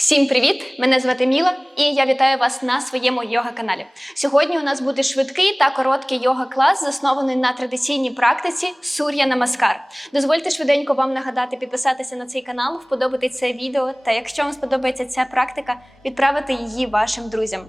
Всім привіт! Мене звати Міла, і я вітаю вас на своєму йога-каналі. Сьогодні у нас буде швидкий та короткий йога-клас, заснований на традиційній практиці Сур'я Намаскар. Дозвольте швиденько вам нагадати підписатися на цей канал, вподобати це відео, та якщо вам сподобається ця практика, відправити її вашим друзям.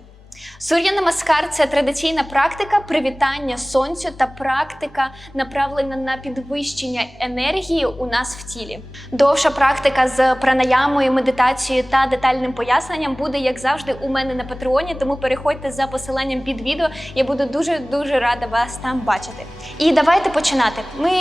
Сур'я Намаскар це традиційна практика привітання сонцю та практика, направлена на підвищення енергії у нас в тілі. Довша практика з пранаямою, медитацією та детальним поясненням буде, як завжди, у мене на патреоні. Тому переходьте за посиланням під відео. Я буду дуже дуже рада вас там бачити. І давайте починати. Ми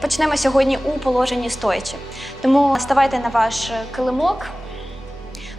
почнемо сьогодні у положенні стоячи. Тому ставайте на ваш килимок.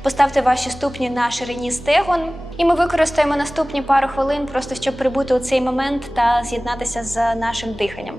Поставте ваші ступні на ширині стегон, і ми використаємо наступні пару хвилин, просто щоб прибути у цей момент та з'єднатися з нашим диханням.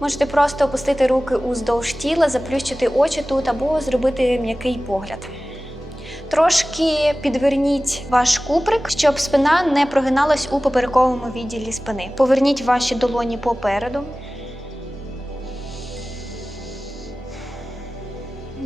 Можете просто опустити руки уздовж тіла, заплющити очі тут або зробити м'який погляд. Трошки підверніть ваш куприк, щоб спина не прогиналась у поперековому відділі спини. Поверніть ваші долоні попереду.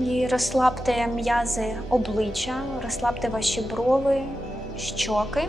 І розслабте м'язи обличчя, розслабте ваші брови, щоки.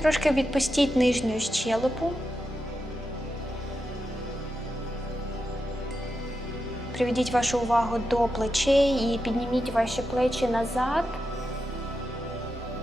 Трошки відпустіть нижню щелепу. Приведіть вашу увагу до плечей і підніміть ваші плечі назад.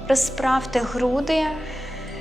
Розправте груди,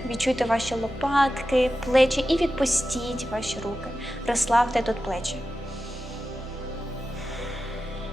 відчуйте ваші лопатки, плечі і відпустіть ваші руки. Розслабте тут плечі.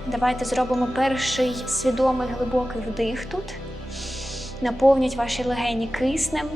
Давайте зробимо перший свідомий глибокий вдих тут. Наповніть ваші легені киснем.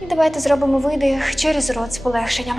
І давайте зробимо видих через рот з полегшенням.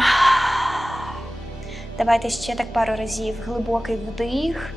Давайте ще так пару разів глибокий вдих.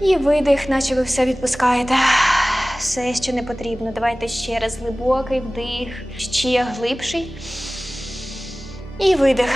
І видих, наче ви все відпускаєте. Все, що не потрібно. Давайте ще раз глибокий вдих, ще глибший. І видих.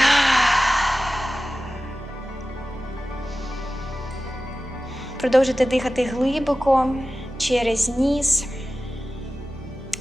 Продовжуйте дихати глибоко через ніс.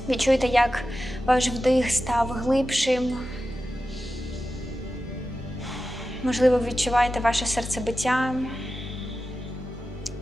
Відчуйте, як ваш вдих став глибшим. Можливо, відчуваєте ваше серцебиття.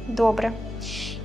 Добре.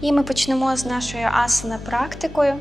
І ми почнемо з нашою асана практикою.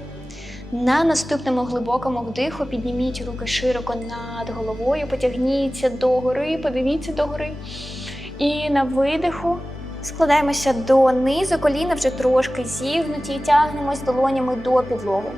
На наступному глибокому вдиху підніміть руки широко над головою, потягніться догори, подивіться догори. І на видиху Складаємося донизу, коліна вже трошки зігнуті, і тягнемось долонями до підлоги.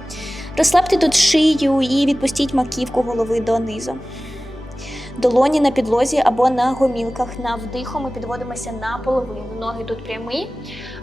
Розслабте тут шию і відпустіть маківку голови донизу. Долоні на підлозі або на гомілках. На вдиху ми підводимося на половину. Ноги тут прямі.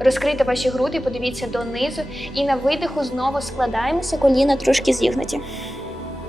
Розкрийте ваші груди, подивіться донизу. І на видиху знову складаємося, коліна трошки зігнуті.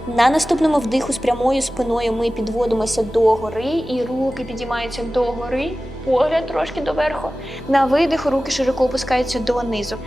На наступному вдиху з прямою спиною ми підводимося догори, і руки підіймаються догори, погляд трошки доверху. На видиху руки широко опускаються донизу.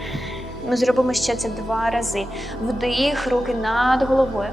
Ми зробимо ще це два рази. Вдих, руки над головою.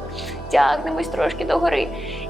Тягнемось трошки догори.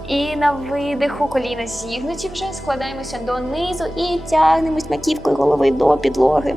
І на видиху коліна зігнуті вже, складаємося донизу і тягнемось маківкою голови до підлоги.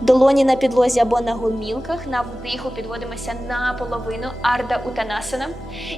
Долоні на підлозі або на гомілках. На вдиху підводимося на половину арда утанасана.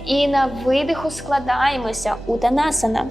І на видиху складаємося утанасана.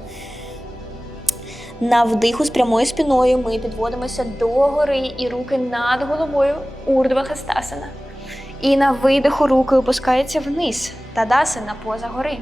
На вдиху з прямою спиною ми підводимося догори і руки над головою урдва хастасана. І на видиху руки опускаються вниз. Тадасана поза гори.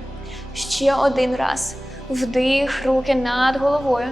Ще один раз. Вдих, руки над головою.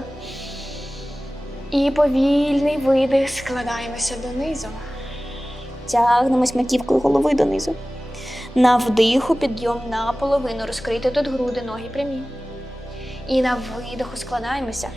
І повільний видих складаємося донизу. Тягнемось маківкою голови донизу. На вдиху підйом на половину. Розкрийте тут груди, ноги прямі. І на видиху складаємося.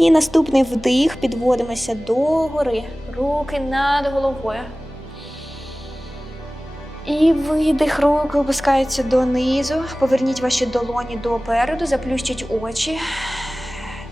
І наступний вдих підводимося догори, руки над головою. І видих, руки опускаються донизу. Поверніть ваші долоні допереду, заплющіть очі.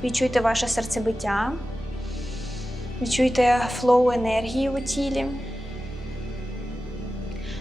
Відчуйте ваше серцебиття. Відчуйте флоу енергії у тілі.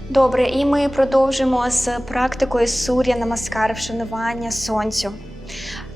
Добре, і ми продовжимо з практикою сур'я намаскар, вшанування сонцю.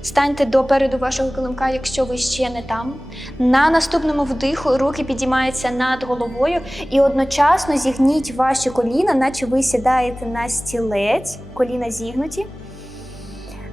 Станьте допереду вашого килимка, якщо ви ще не там. На наступному вдиху руки підіймаються над головою і одночасно зігніть ваші коліна, наче ви сідаєте на стілець, коліна зігнуті.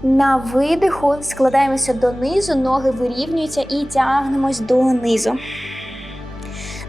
На видиху складаємося донизу, ноги вирівнюються і тягнемось донизу.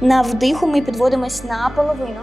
На вдиху ми підводимось наполовину.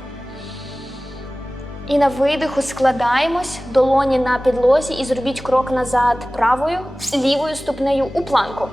І на видиху складаємось, долоні на підлозі і зробіть крок назад правою, лівою ступнею у планку.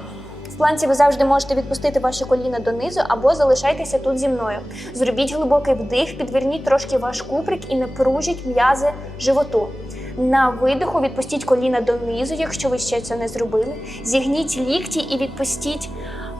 В планці ви завжди можете відпустити ваші коліна донизу або залишайтеся тут зі мною. Зробіть глибокий вдих, підверніть трошки ваш куприк і напружіть м'язи животу. На видиху відпустіть коліна донизу, якщо ви ще це не зробили. Зігніть лікті і відпустіть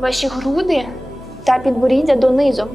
ваші груди та підборіддя донизу.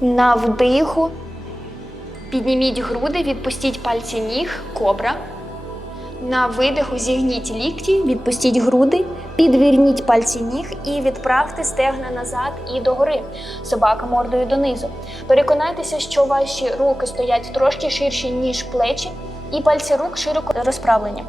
На вдиху підніміть груди, відпустіть пальці ніг, кобра. На видиху зігніть лікті, відпустіть груди, підвірніть пальці ніг і відправте стегна назад і догори. Собака мордою донизу. Переконайтеся, що ваші руки стоять трошки ширші, ніж плечі, і пальці рук широко розправлені.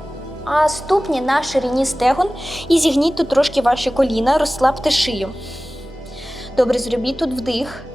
А ступні на ширині стегон і зігніть тут трошки ваші коліна, розслабте шию. Добре, зробіть тут вдих.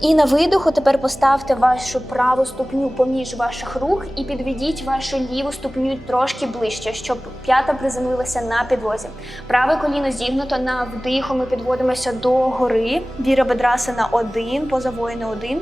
І на видиху тепер поставте вашу праву ступню поміж ваших рук і підведіть вашу ліву ступню трошки ближче, щоб п'ята приземлилася на підлозі. Праве коліно зігнуто на вдиху. Ми підводимося до гори. Віра бедраса на один, поза воїни один.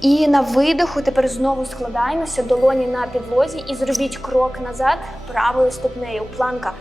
І на видиху тепер знову складаємося, долоні на підлозі і зробіть крок назад правою ступнею. Планка.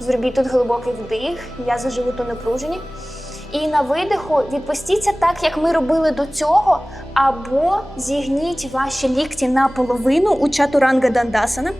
Зробіть тут глибокий вдих, м'язи животу напружені. І на видиху відпустіться так, як ми робили до цього, або зігніть ваші лікті наполовину у чатуранга дандасана.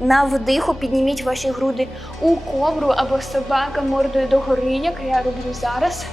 На вдиху підніміть ваші груди у ковру або собака мордою догори, як я роблю зараз.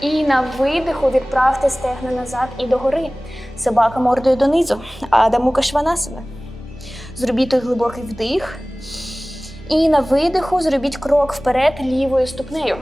І на видиху відправте стегна назад і догори. Собака мордою донизу. Адамука шванасана. Зробіть глибокий вдих. І на видиху зробіть крок вперед лівою ступнею.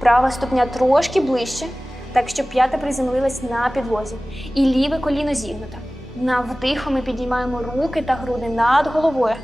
Права ступня трошки ближче, так щоб п'ята приземлилась на підлозі. І ліве коліно зігнуте. На вдиху ми підіймаємо руки та груди над головою.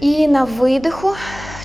І на видиху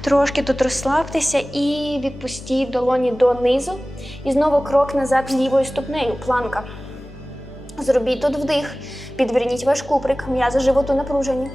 трошки тут розслабтеся і відпустіть долоні донизу. І знову крок назад лівою ступнею. Планка. Зробіть тут вдих, підверніть ваш куприк, м'язи животу напружені.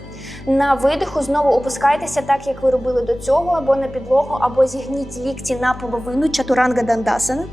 На видиху знову опускайтеся так, як ви робили до цього, або на підлогу, або зігніть лікті на половину чатуранга дандасана.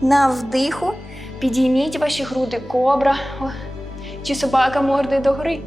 На вдиху підійміть ваші груди, кобра чи собака морди догори.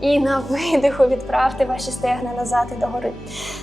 І на видиху відправте ваші стегна назад і догори.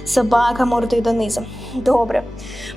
Собака мордою донизу. Добре.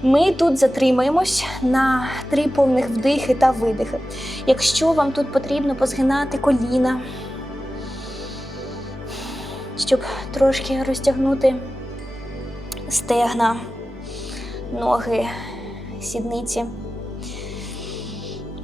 Ми тут затримаємось на три повних вдихи та видихи. Якщо вам тут потрібно позгинати коліна, щоб трошки розтягнути стегна, ноги, сідниці.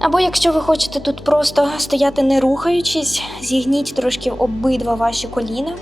Або якщо ви хочете тут просто стояти не рухаючись, зігніть трошки обидва ваші коліна.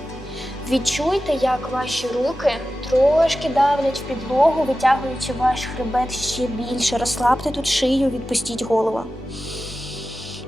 Відчуйте, як ваші руки трошки давлять в підлогу, витягуючи ваш хребет ще більше. Розслабте тут шию, відпустіть голову.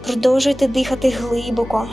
Продовжуйте дихати глибоко.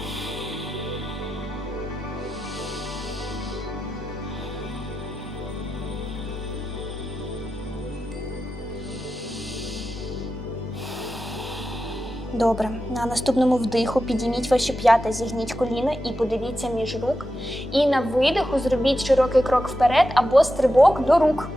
Добре, на наступному вдиху підійміть ваші п'ята, зігніть коліна і подивіться між рук. І на видиху зробіть широкий крок вперед або стрибок до рук.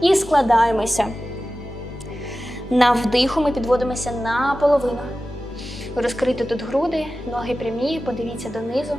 І складаємося. На вдиху ми підводимося на половину. Розкрити тут груди, ноги прямі, подивіться донизу.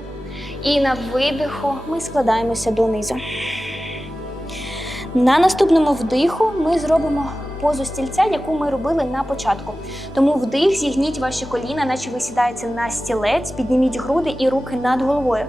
І на видиху ми складаємося донизу. На наступному вдиху ми зробимо позу стільця, яку ми робили на початку. Тому вдих, зігніть ваші коліна, наче ви сідаєте на стілець, підніміть груди і руки над головою.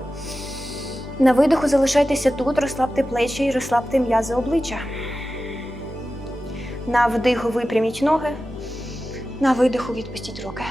На видиху залишайтеся тут, розслабте плечі і розслабте м'язи обличчя. На вдиху випряміть ноги. На видиху відпустіть руки.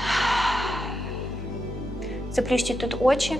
Заплющіть тут очі.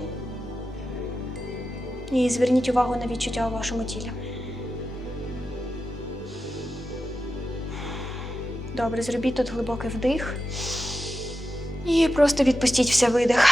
І зверніть увагу на відчуття у вашому тілі. Добре, зробіть тут глибокий вдих. І просто відпустіть все видих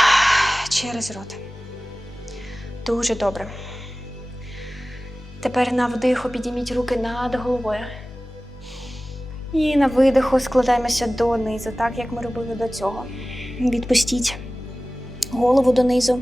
через рот. Дуже добре. Тепер на вдиху підійміть руки над головою. І на видиху складаємося донизу, так як ми робили до цього. Відпустіть голову донизу.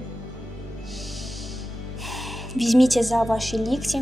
Візьміться за ваші лікті.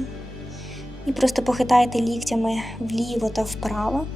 І просто похитайте ліктями вліво та вправо.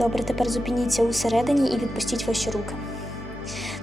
Добре, тепер зупиніться усередині і відпустіть ваші руки.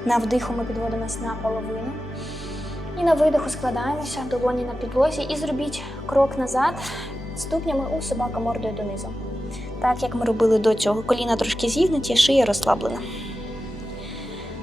На вдиху ми підводимось на половину. І на видиху складаємося, долоні на підлозі і зробіть крок назад ступнями у собака мордою донизу. Так як ми робили до цього. Коліна трошки зігнуті, шия розслаблена.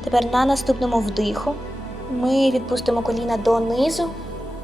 Тепер на наступному вдиху ми відпустимо коліна донизу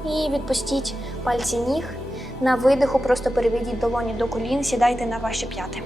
і відпустіть пальці ніг. На видиху просто переведіть долоні до колін, сідайте на ваші п'яти.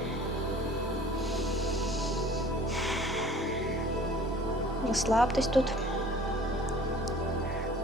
Розслабтесь тут.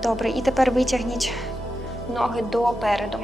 Добре, і тепер витягніть ноги допереду.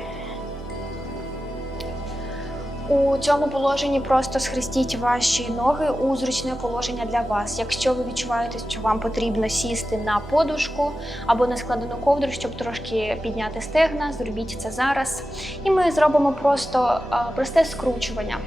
У цьому положенні просто схрестіть ваші ноги у зручне положення для вас. Якщо ви відчуваєте, що вам потрібно сісти на подушку або на складену ковдру, щоб трошки підняти стегна, зробіть це зараз. І ми зробимо просто просте скручування.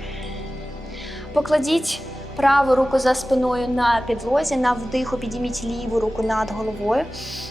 Покладіть праву руку за спиною на підлозі, на вдиху підійміть ліву руку над головою.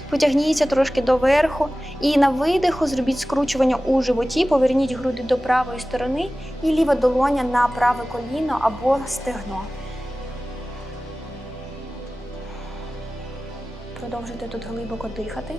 Потягніться трошки доверху. І на видиху зробіть скручування у животі, поверніть груди до правої сторони і ліва долоня на праве коліно або стегно. Продовжуйте тут глибоко дихати.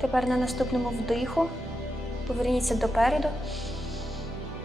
Тепер на наступному вдиху поверніться допереду.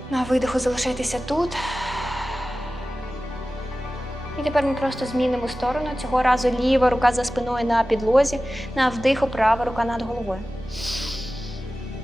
На видиху залишайтеся тут. І тепер ми просто змінимо сторону. Цього разу ліва рука за спиною на підлозі, на вдиху права рука над головою.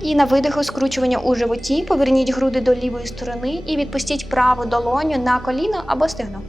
І на видиху скручування у животі. Поверніть груди до лівої сторони і відпустіть праву долоню на коліно або стегно.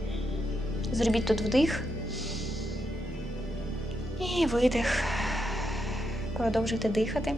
Зробіть тут вдих. І видих. Продовжуйте дихати.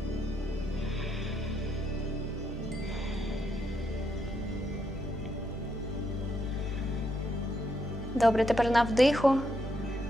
Добре, тепер на вдиху.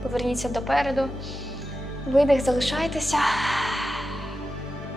Поверніться допереду. Видих, залишайтеся.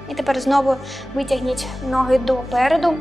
І тепер знову витягніть ноги допереду.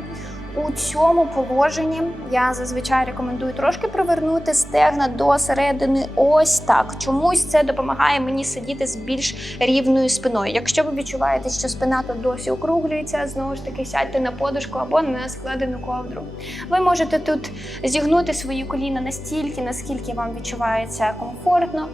У цьому положенні я зазвичай рекомендую трошки провернути стегна до середини. Ось так. Чомусь це допомагає мені сидіти з більш рівною спиною. Якщо ви відчуваєте, що спина тут досі округлюється, знову ж таки сядьте на подушку або на складену ковдру. Ви можете тут зігнути свої коліна настільки, наскільки вам відчувається комфортно,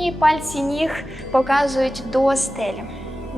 і пальці ніг показують до стелі.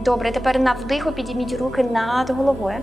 Добре, тепер на вдиху підійміть руки над головою.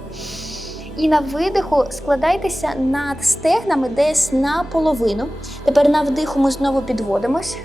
І на видиху складайтеся над стегнами десь наполовину. Тепер на вдиху ми знову підводимось.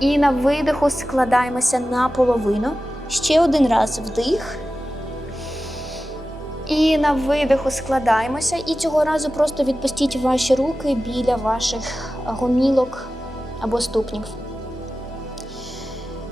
І на видиху складаємося наполовину. Ще один раз вдих. І на видиху складаємося. І цього разу просто відпустіть ваші руки біля ваших гомілок або ступнів.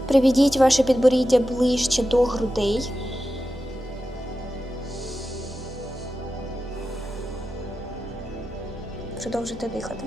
Приведіть ваше підборіддя ближче до грудей. Продовжуйте дихати.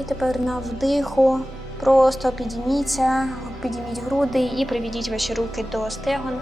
І тепер на вдиху просто підійміться, підійміть груди і приведіть ваші руки до стегон.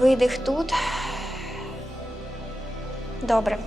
Видих тут. Добре.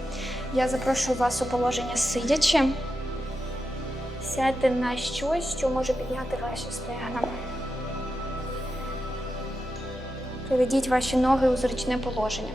Я запрошую вас у положення сидячи. Сядьте на щось, що може підняти ваші стегна. Приведіть ваші ноги у зручне положення.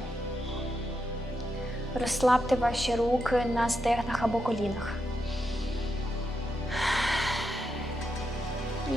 Розслабте ваші руки на стегнах або колінах.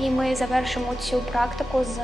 І ми завершимо цю практику з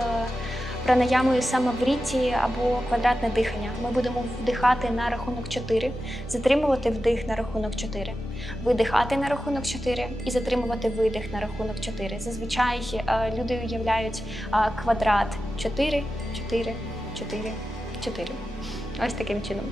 пранаямою самоврітті або квадратне дихання. Ми будемо вдихати на рахунок 4, затримувати вдих на рахунок 4, видихати на рахунок 4 і затримувати видих на рахунок 4. Зазвичай е, люди уявляють квадрат 4, 4, 4, 4. Ось таким чином.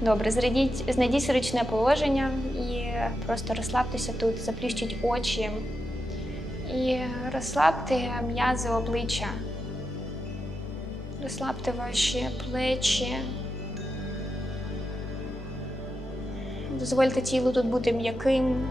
Добре, знайдіть, знайдіть зручне положення і просто розслабтеся тут, заплющіть очі і розслабте м'язи обличчя. Розслабте ваші плечі. Дозвольте тілу тут бути м'яким.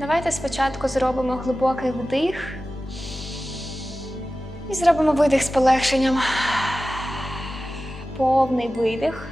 Давайте спочатку зробимо глибокий вдих і зробимо видих з полегшенням. повний видих.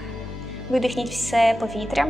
Видихніть все повітря.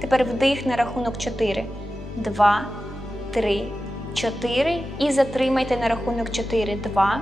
Тепер вдих на рахунок 4. 2, 3, 4. І затримайте на рахунок 4. 2,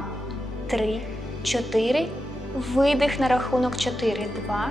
3, 4. Видих на рахунок 4. 2,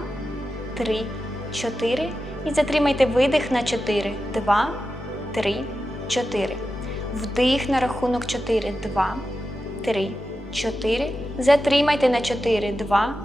3, 4. І затримайте видих на 4. 2, 3, 4. Вдих на рахунок 4. 2, 3, 4. Затримайте на 4. 2,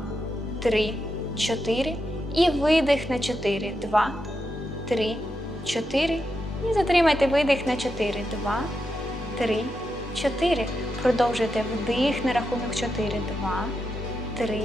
3, 4. І видих на 4. 2, 3, 4. І затримайте видих на 4. 2, 3, 4. Продовжуйте вдих на рахунок 4. 2, 3,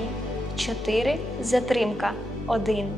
4. Затримка. 1,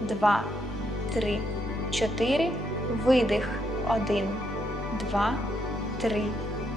2, 3, 4. Видих. 1, 2, 3,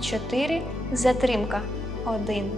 4. Затримка. 1,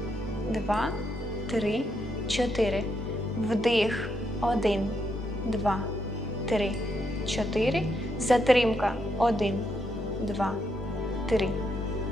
2, 3, 4. Вдих. 1, 2, 3, 4. Затримка. 1, 2, 3,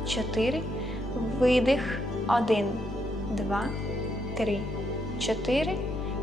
4. Видих. 1, 2, 3, 4.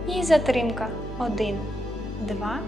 І затримка. 1, 2,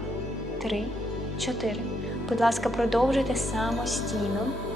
3, 4. Будь ласка, продовжуйте самостійно.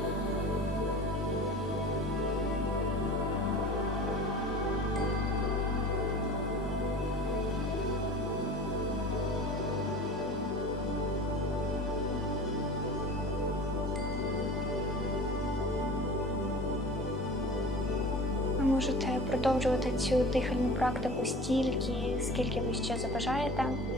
Продовжувати цю дихальну практику стільки, скільки ви ще забажаєте.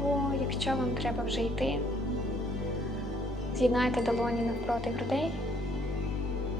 Бо якщо вам треба вже йти, з'єднайте долоні навпроти грудей,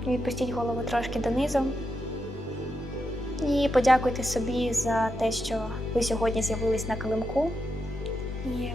відпустіть голову трошки донизу. І подякуйте собі за те, що ви сьогодні з'явились на килимку. І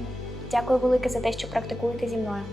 дякую велике за те, що практикуєте зі мною.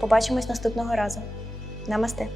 Побачимось наступного разу. Намасте!